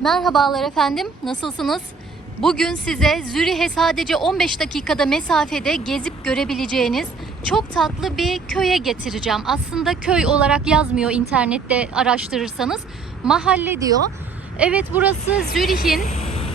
Merhabalar efendim, nasılsınız? Bugün size Zürih'e sadece 15 dakikada mesafede gezip görebileceğiniz çok tatlı bir köye getireceğim. Aslında köy olarak yazmıyor internette araştırırsanız. Mahalle diyor. Evet burası Zürih'in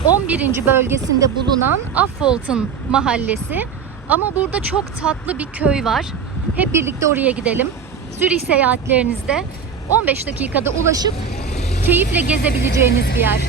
11. bölgesinde bulunan Affolt'un mahallesi. Ama burada çok tatlı bir köy var. Hep birlikte oraya gidelim. Zürih seyahatlerinizde 15 dakikada ulaşıp keyifle gezebileceğiniz bir yer.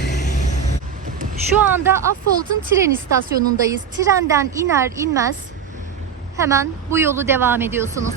Şu anda Affolt'un tren istasyonundayız. Trenden iner inmez hemen bu yolu devam ediyorsunuz.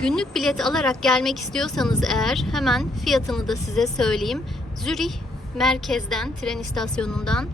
Günlük bilet alarak gelmek istiyorsanız eğer hemen fiyatını da size söyleyeyim. Zürih merkezden, tren istasyonundan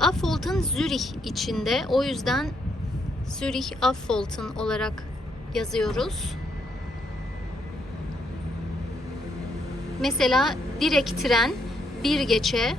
Affolt'un Zürih içinde. O yüzden Zürih Affolt'un olarak yazıyoruz. Mesela direkt tren 1 geçe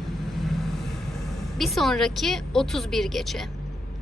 bir sonraki 31 geçe.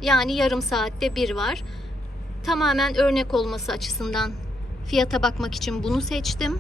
Yani yarım saatte bir var. Tamamen örnek olması açısından fiyata bakmak için bunu seçtim.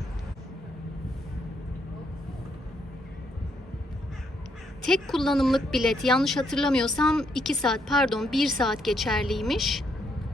Tek kullanımlık bilet yanlış hatırlamıyorsam 2 saat pardon 1 saat geçerliymiş.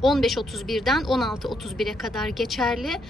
15.31'den 16.31'e kadar geçerli.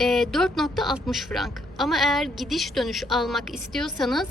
E, 4.60 frank. Ama eğer gidiş dönüş almak istiyorsanız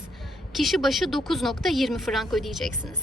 kişi başı 9.20 frank ödeyeceksiniz.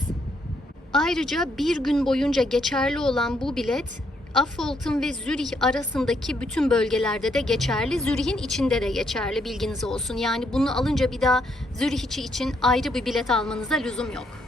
Ayrıca bir gün boyunca geçerli olan bu bilet Affolt'un ve Zürih arasındaki bütün bölgelerde de geçerli. Zürih'in içinde de geçerli bilginiz olsun. Yani bunu alınca bir daha Zürih içi için ayrı bir bilet almanıza lüzum yok.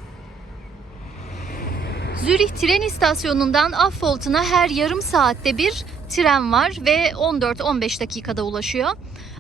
Zürih tren istasyonundan Affolt'una her yarım saatte bir tren var ve 14-15 dakikada ulaşıyor.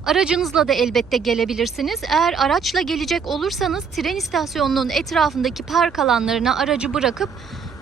Aracınızla da elbette gelebilirsiniz. Eğer araçla gelecek olursanız tren istasyonunun etrafındaki park alanlarına aracı bırakıp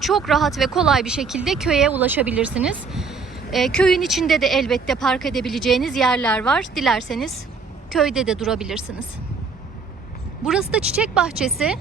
çok rahat ve kolay bir şekilde köye ulaşabilirsiniz. Ee, köyün içinde de elbette park edebileceğiniz yerler var. Dilerseniz köyde de durabilirsiniz. Burası da çiçek bahçesi.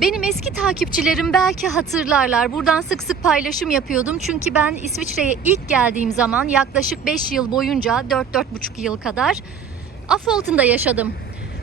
Benim eski takipçilerim belki hatırlarlar. Buradan sık sık paylaşım yapıyordum. Çünkü ben İsviçre'ye ilk geldiğim zaman yaklaşık 5 yıl boyunca 4-4,5 yıl kadar Affolt'unda yaşadım.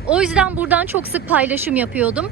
O yüzden buradan çok sık paylaşım yapıyordum.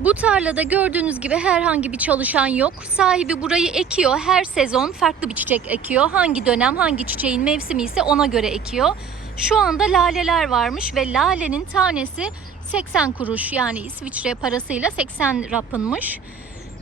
Bu tarlada gördüğünüz gibi herhangi bir çalışan yok. Sahibi burayı ekiyor. Her sezon farklı bir çiçek ekiyor. Hangi dönem hangi çiçeğin mevsimi ise ona göre ekiyor. Şu anda laleler varmış ve lalenin tanesi 80 kuruş yani İsviçre parasıyla 80 rapınmış.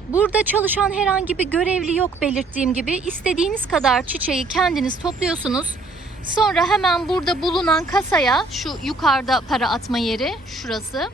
Burada çalışan herhangi bir görevli yok belirttiğim gibi. İstediğiniz kadar çiçeği kendiniz topluyorsunuz. Sonra hemen burada bulunan kasaya, şu yukarıda para atma yeri, şurası.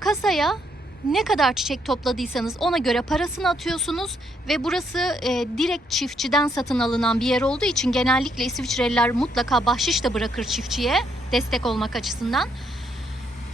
Kasaya ne kadar çiçek topladıysanız ona göre parasını atıyorsunuz ve burası e, direkt çiftçiden satın alınan bir yer olduğu için genellikle İsviçreliler mutlaka bahşiş de bırakır çiftçiye destek olmak açısından.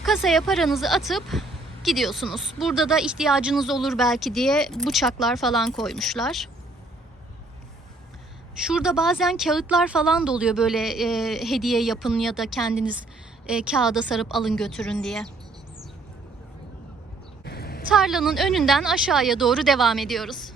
Kasaya paranızı atıp gidiyorsunuz. Burada da ihtiyacınız olur belki diye bıçaklar falan koymuşlar. Şurada bazen kağıtlar falan da oluyor böyle e, hediye yapın ya da kendiniz e, kağıda sarıp alın götürün diye. Tarlanın önünden aşağıya doğru devam ediyoruz.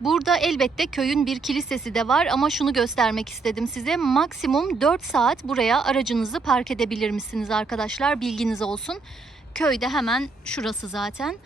Burada elbette köyün bir kilisesi de var ama şunu göstermek istedim size. Maksimum 4 saat buraya aracınızı park edebilir misiniz arkadaşlar? Bilginiz olsun. Köyde hemen şurası zaten.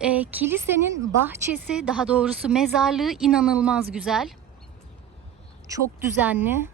E, kilisenin bahçesi daha doğrusu mezarlığı inanılmaz güzel. Çok düzenli.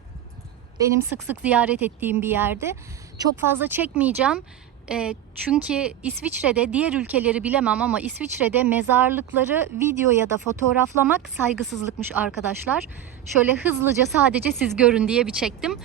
Benim sık sık ziyaret ettiğim bir yerde. Çok fazla çekmeyeceğim. E, çünkü İsviçre'de diğer ülkeleri bilemem ama İsviçre'de mezarlıkları video ya da fotoğraflamak saygısızlıkmış arkadaşlar. Şöyle hızlıca sadece siz görün diye bir çektim.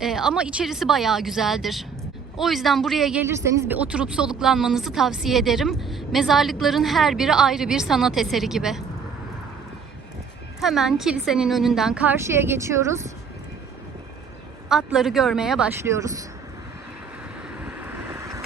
E, ama içerisi bayağı güzeldir. O yüzden buraya gelirseniz bir oturup soluklanmanızı tavsiye ederim. Mezarlıkların her biri ayrı bir sanat eseri gibi. Hemen kilisenin önünden karşıya geçiyoruz. Atları görmeye başlıyoruz.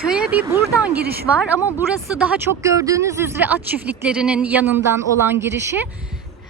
Köye bir buradan giriş var ama burası daha çok gördüğünüz üzere at çiftliklerinin yanından olan girişi.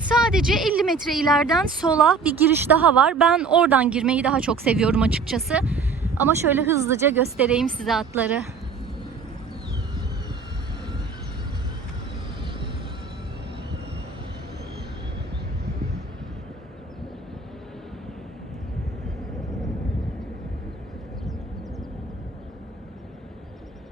Sadece 50 metre ileriden sola bir giriş daha var. Ben oradan girmeyi daha çok seviyorum açıkçası. Ama şöyle hızlıca göstereyim size atları.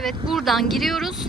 Evet buradan giriyoruz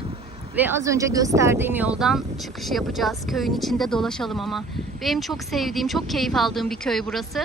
ve az önce gösterdiğim yoldan çıkış yapacağız. Köyün içinde dolaşalım ama. Benim çok sevdiğim, çok keyif aldığım bir köy burası.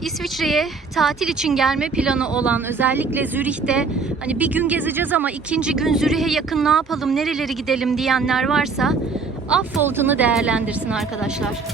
İsviçre'ye tatil için gelme planı olan özellikle Zürih'te hani bir gün gezeceğiz ama ikinci gün Zürih'e yakın ne yapalım, nereleri gidelim diyenler varsa Affolt'unu değerlendirsin arkadaşlar.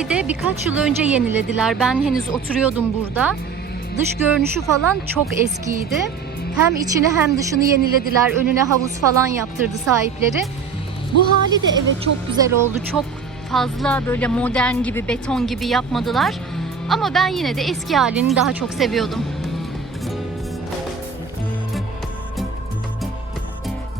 Evi de birkaç yıl önce yenilediler. Ben henüz oturuyordum burada. Dış görünüşü falan çok eskiydi. Hem içini hem dışını yenilediler. Önüne havuz falan yaptırdı sahipleri. Bu hali de evet çok güzel oldu. Çok fazla böyle modern gibi, beton gibi yapmadılar. Ama ben yine de eski halini daha çok seviyordum.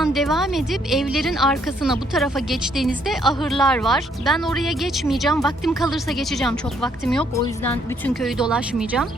Bu yoldan devam edip evlerin arkasına bu tarafa geçtiğinizde ahırlar var. Ben oraya geçmeyeceğim. Vaktim kalırsa geçeceğim. Çok vaktim yok. O yüzden bütün köyü dolaşmayacağım.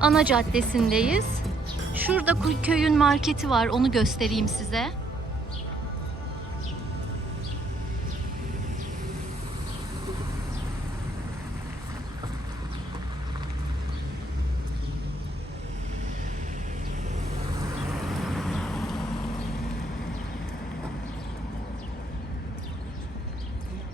Ana caddesindeyiz. Şurada köyün marketi var. Onu göstereyim size.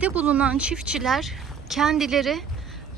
Köyde bulunan çiftçiler kendileri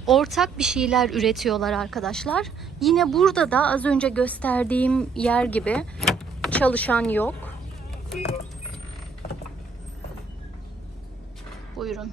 ortak bir şeyler üretiyorlar arkadaşlar. Yine burada da az önce gösterdiğim yer gibi çalışan yok. Buyurun.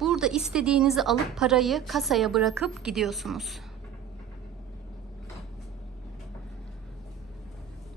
Burada istediğinizi alıp parayı kasaya bırakıp gidiyorsunuz.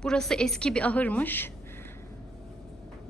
Burası eski bir ahırmış.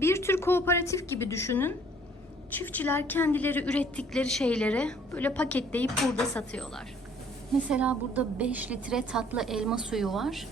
Bir tür kooperatif gibi düşünün. Çiftçiler kendileri ürettikleri şeyleri böyle paketleyip burada satıyorlar. Mesela burada 5 litre tatlı elma suyu var.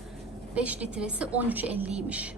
5 litresi 13.50'ymiş.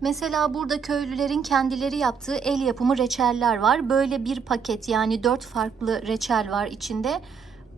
Mesela burada köylülerin kendileri yaptığı el yapımı reçeller var. Böyle bir paket yani 4 farklı reçel var içinde.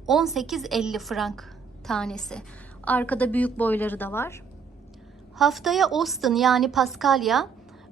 18.50 frank tanesi. Arkada büyük boyları da var. Haftaya Austin yani Paskalya.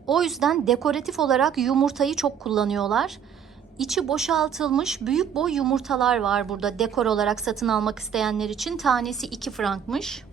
O yüzden dekoratif olarak yumurtayı çok kullanıyorlar. İçi boşaltılmış büyük boy yumurtalar var burada dekor olarak satın almak isteyenler için. Tanesi 2 frankmış.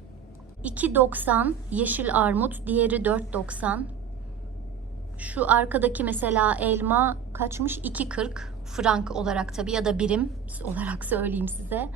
2.90 yeşil armut, diğeri 4.90. Şu arkadaki mesela elma kaçmış? 2.40 frank olarak tabii ya da birim olarak söyleyeyim size.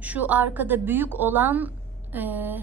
Şu arkada büyük olan eee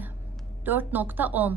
4.10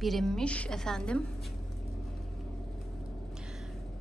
birimmiş efendim.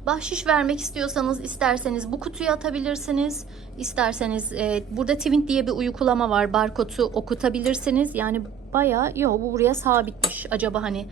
Bahşiş vermek istiyorsanız isterseniz bu kutuya atabilirsiniz. İsterseniz e, burada Twint diye bir uygulama var. Barkodu okutabilirsiniz. Yani bayağı yo bu buraya sabitmiş. Acaba hani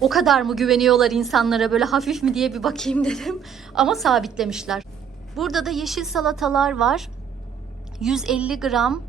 o kadar mı güveniyorlar insanlara böyle hafif mi diye bir bakayım dedim. Ama sabitlemişler. Burada da yeşil salatalar var. 150 gram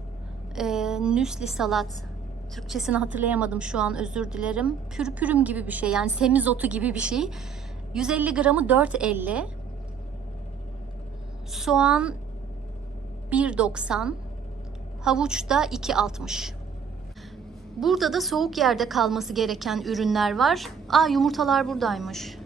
e, nüsli salat. Türkçesini hatırlayamadım şu an özür dilerim. Pürpürüm gibi bir şey yani semizotu gibi bir şey. 150 gramı 4.50. Soğan 1.90. Havuç da 2.60. Burada da soğuk yerde kalması gereken ürünler var. Aa yumurtalar buradaymış.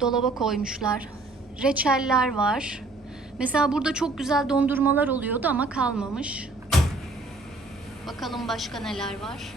Dolaba koymuşlar. Reçeller var. Mesela burada çok güzel dondurmalar oluyordu ama kalmamış. Bakalım başka neler var.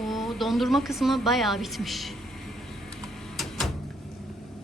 O dondurma kısmı bayağı bitmiş.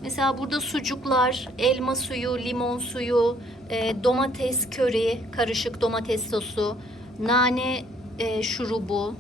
Mesela burada sucuklar, elma suyu, limon suyu, e, domates köri, karışık domates sosu, nane e, şurubu.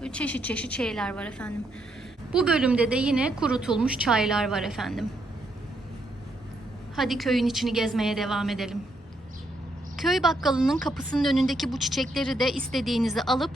Böyle çeşit çeşit şeyler var efendim. Bu bölümde de yine kurutulmuş çaylar var efendim. Hadi köyün içini gezmeye devam edelim. Köy bakkalının kapısının önündeki bu çiçekleri de istediğinizi alıp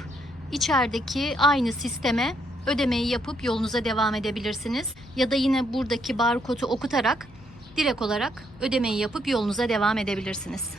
içerideki aynı sisteme ödemeyi yapıp yolunuza devam edebilirsiniz. Ya da yine buradaki barkodu okutarak direkt olarak ödemeyi yapıp yolunuza devam edebilirsiniz.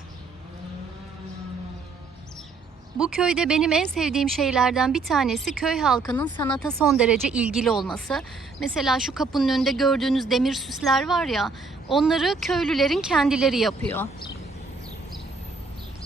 Bu köyde benim en sevdiğim şeylerden bir tanesi köy halkının sanata son derece ilgili olması. Mesela şu kapının önünde gördüğünüz demir süsler var ya, onları köylülerin kendileri yapıyor.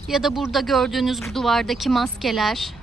Ya da burada gördüğünüz bu duvardaki maskeler.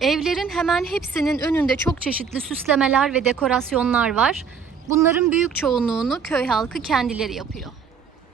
Evlerin hemen hepsinin önünde çok çeşitli süslemeler ve dekorasyonlar var. Bunların büyük çoğunluğunu köy halkı kendileri yapıyor.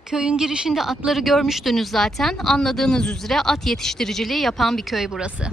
Köyün girişinde atları görmüştünüz zaten. Anladığınız üzere at yetiştiriciliği yapan bir köy burası.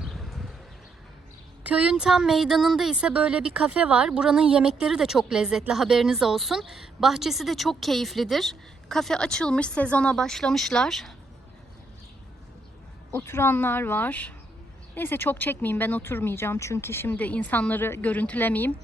Köyün tam meydanında ise böyle bir kafe var. Buranın yemekleri de çok lezzetli haberiniz olsun. Bahçesi de çok keyiflidir. Kafe açılmış, sezona başlamışlar. Oturanlar var. Neyse çok çekmeyeyim ben oturmayacağım çünkü şimdi insanları görüntülemeyeyim.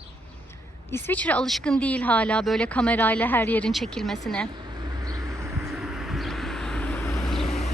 İsviçre alışkın değil hala böyle kamerayla her yerin çekilmesine.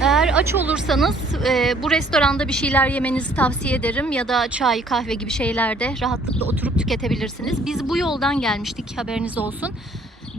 Eğer aç olursanız e, bu restoranda bir şeyler yemenizi tavsiye ederim ya da çay, kahve gibi şeylerde rahatlıkla oturup tüketebilirsiniz. Biz bu yoldan gelmiştik haberiniz olsun.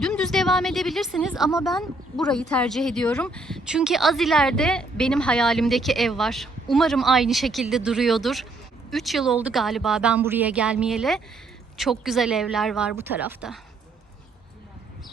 Dümdüz devam edebilirsiniz ama ben burayı tercih ediyorum. Çünkü az ileride benim hayalimdeki ev var. Umarım aynı şekilde duruyordur. 3 yıl oldu galiba ben buraya gelmeyeli. Çok güzel evler var bu tarafta.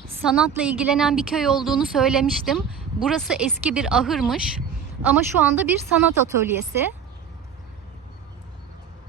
Sanatla ilgilenen bir köy olduğunu söylemiştim. Burası eski bir ahırmış ama şu anda bir sanat atölyesi.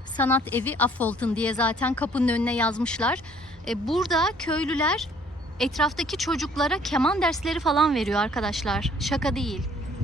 Sanat evi Affolt'un diye zaten kapının önüne yazmışlar. E, Burada köylüler etraftaki çocuklara keman dersleri falan veriyor arkadaşlar. Şaka değil.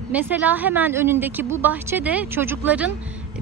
Mesela hemen önündeki bu bahçede çocukların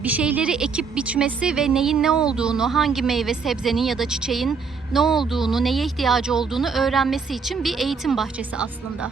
bir şeyleri ekip biçmesi ve neyin ne olduğunu, hangi meyve sebzenin ya da çiçeğin ne olduğunu, neye ihtiyacı olduğunu öğrenmesi için bir eğitim bahçesi aslında.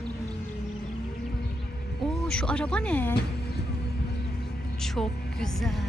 Oo şu araba ne? Çok güzel.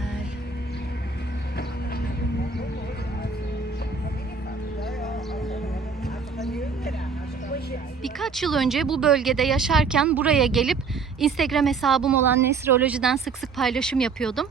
Birkaç yıl önce bu bölgede yaşarken buraya gelip Instagram hesabım olan Nesroloji'den sık sık paylaşım yapıyordum.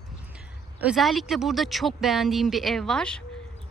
Özellikle burada çok beğendiğim bir ev var.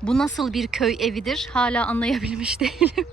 Bu nasıl bir köy evidir hala anlayabilmiş değilim.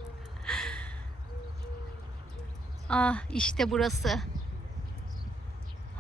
ah işte burası.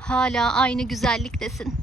Hala aynı güzelliktesin.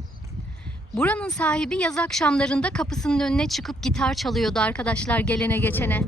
Buranın sahibi yaz akşamlarında kapısının önüne çıkıp gitar çalıyordu arkadaşlar gelene geçene.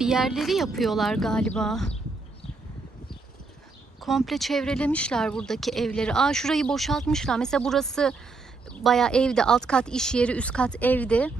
Bir yerleri yapıyorlar galiba. Komple çevrelemişler buradaki evleri. Aa şurayı boşaltmışlar. Mesela burası bayağı evde. Alt kat iş yeri, üst kat evdi.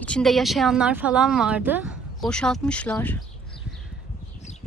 İçinde yaşayanlar falan vardı. Boşaltmışlar.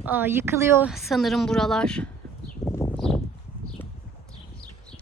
Aa yıkılıyor sanırım buralar.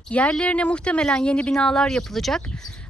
Yerlerine muhtemelen yeni binalar yapılacak.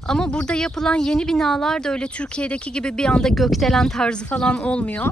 Ama burada yapılan yeni binalar da öyle Türkiye'deki gibi bir anda gökdelen tarzı falan olmuyor.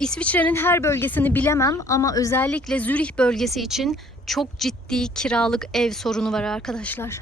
İsviçre'nin her bölgesini bilemem ama özellikle Zürih bölgesi için çok ciddi kiralık ev sorunu var arkadaşlar.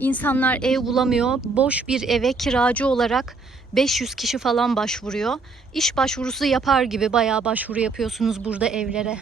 İnsanlar ev bulamıyor. Boş bir eve kiracı olarak 500 kişi falan başvuruyor. İş başvurusu yapar gibi bayağı başvuru yapıyorsunuz burada evlere.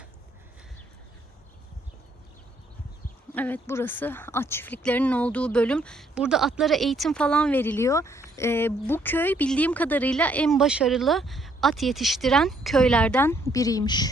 Evet burası at çiftliklerinin olduğu bölüm. Burada atlara eğitim falan veriliyor. Ee, bu köy bildiğim kadarıyla en başarılı at yetiştiren köylerden biriymiş.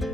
Köyün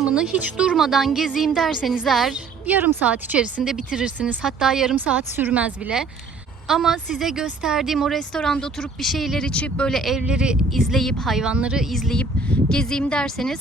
tamamını hiç durmadan gezeyim derseniz eğer yarım saat içerisinde bitirirsiniz. Hatta yarım saat sürmez bile. Ama size gösterdiğim o restoranda oturup bir şeyler içip böyle evleri izleyip hayvanları izleyip gezeyim derseniz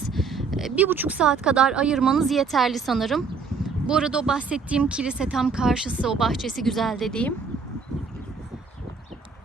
e, bir buçuk saat kadar ayırmanız yeterli sanırım. Bu arada o bahsettiğim kilise tam karşısı o bahçesi güzel dediğim.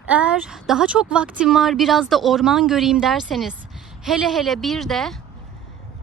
Eğer daha çok vaktim var biraz da orman göreyim derseniz hele hele bir de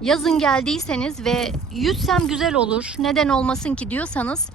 yazın geldiyseniz ve yüzsem güzel olur neden olmasın ki diyorsanız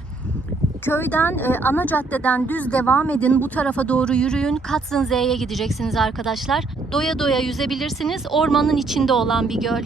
köyden e, ana caddeden düz devam edin bu tarafa doğru yürüyün Katzınze'ye gideceksiniz arkadaşlar. Doya doya yüzebilirsiniz ormanın içinde olan bir göl.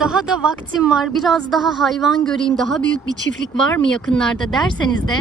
Daha da vaktim var, biraz daha hayvan göreyim, daha büyük bir çiftlik var mı yakınlarda derseniz de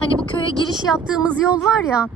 hani bu köye giriş yaptığımız yol var ya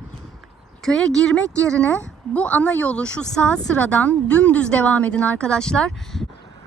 köye girmek yerine bu ana yolu şu sağ sıradan dümdüz devam edin arkadaşlar.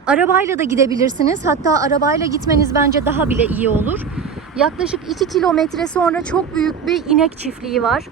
Arabayla da gidebilirsiniz. Hatta arabayla gitmeniz bence daha bile iyi olur. Yaklaşık 2 kilometre sonra çok büyük bir inek çiftliği var.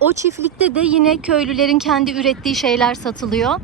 O çiftlikte de yine köylülerin kendi ürettiği şeyler satılıyor.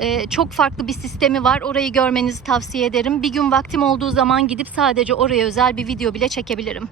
Ee, çok farklı bir sistemi var. Orayı görmenizi tavsiye ederim. Bir gün vaktim olduğu zaman gidip sadece oraya özel bir video bile çekebilirim.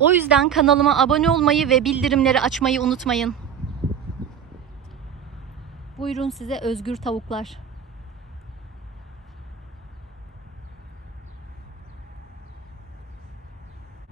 O yüzden kanalıma abone olmayı ve bildirimleri açmayı unutmayın. Buyurun size özgür tavuklar.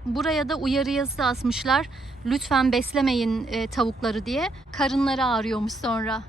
Buraya da uyarı yazısı asmışlar. Lütfen beslemeyin e, tavukları diye. Karınları ağrıyormuş sonra.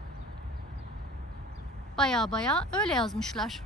Baya baya öyle yazmışlar.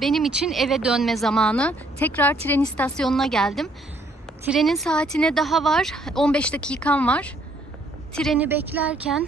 Benim için eve dönme zamanı. Tekrar tren istasyonuna geldim. Trenin saatine daha var. 15 dakikam var. Treni beklerken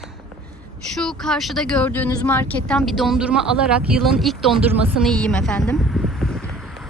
şu karşıda gördüğünüz marketten bir dondurma alarak yılın ilk dondurmasını yiyeyim efendim.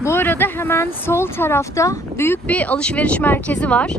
Bu arada hemen sol tarafta büyük bir alışveriş merkezi var.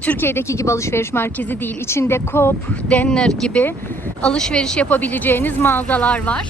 Türkiye'deki gibi alışveriş merkezi değil. İçinde Coop, Denner gibi alışveriş yapabileceğiniz mağazalar var.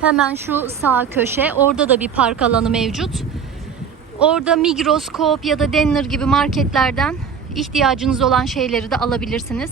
Hemen şu sağ köşe. Orada da bir park alanı mevcut. Orada Migros, Coop ya da Denner gibi marketlerden ihtiyacınız olan şeyleri de alabilirsiniz.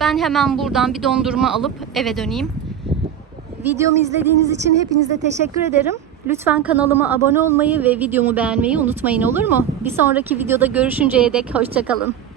Ben hemen buradan bir dondurma alıp eve döneyim. Videomu izlediğiniz için hepinize teşekkür ederim. Lütfen kanalıma abone olmayı ve videomu beğenmeyi unutmayın olur mu? Bir sonraki videoda görüşünceye dek hoşçakalın.